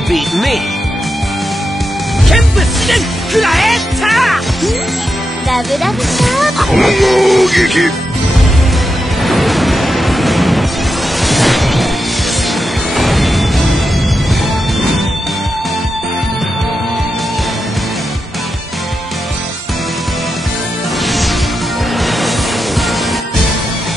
to beat me.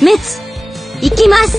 滅行きます。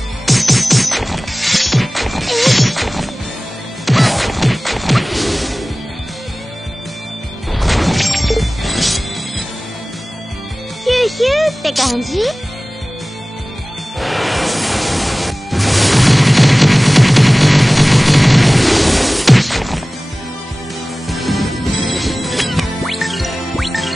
ヒューヒューって感じ？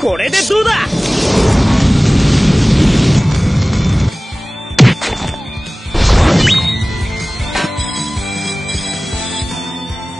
これでどうだ？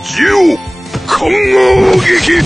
ジオ混合撃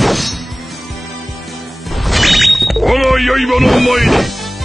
我が刃の前に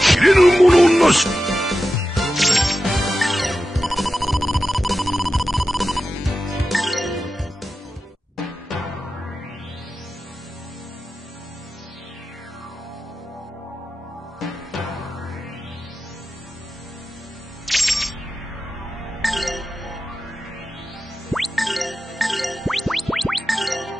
切れぬものなし。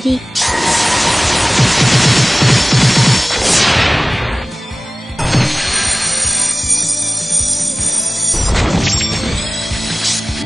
氷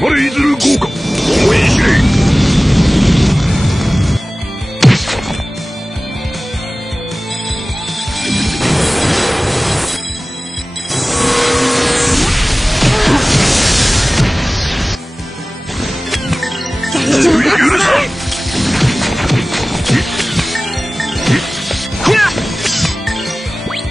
舞鶴豪華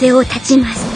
風を断ちます。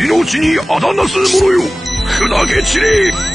命にあだなす者よ。砕け散れ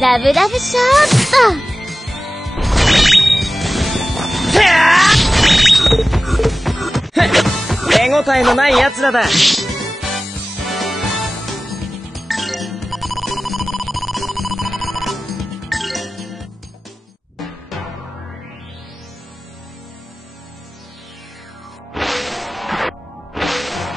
ラブラブショット。手応えのない奴らだ。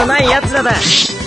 のない奴らだ。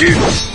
begins!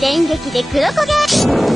電撃で黒焦げ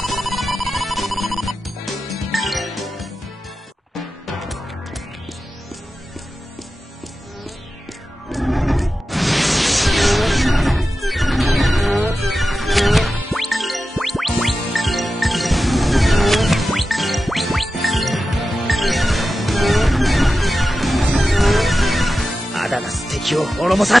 を滅ぼさら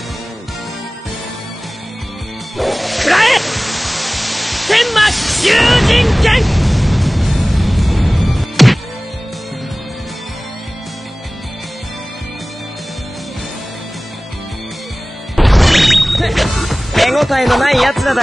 え!天魔囚人剣手応えのない奴らだ。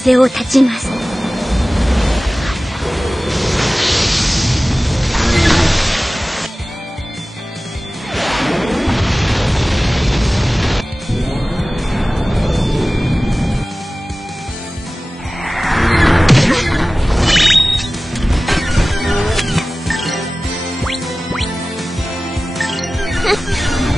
風を断ちます。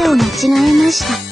手を間違えました。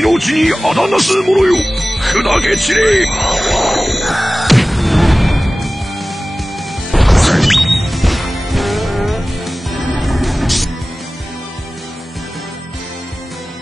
命にあだなす者よ。砕け散れ。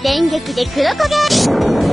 電撃で黒焦げ。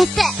熱くさせて。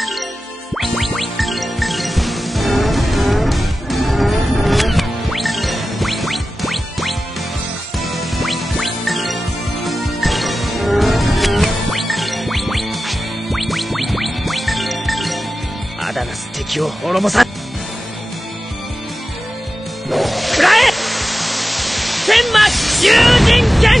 魔囚人剣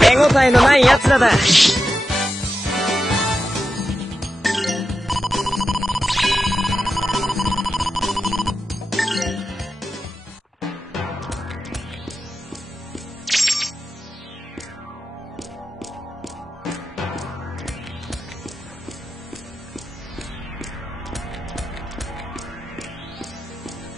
手応えのない奴らだ。